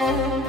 Oh.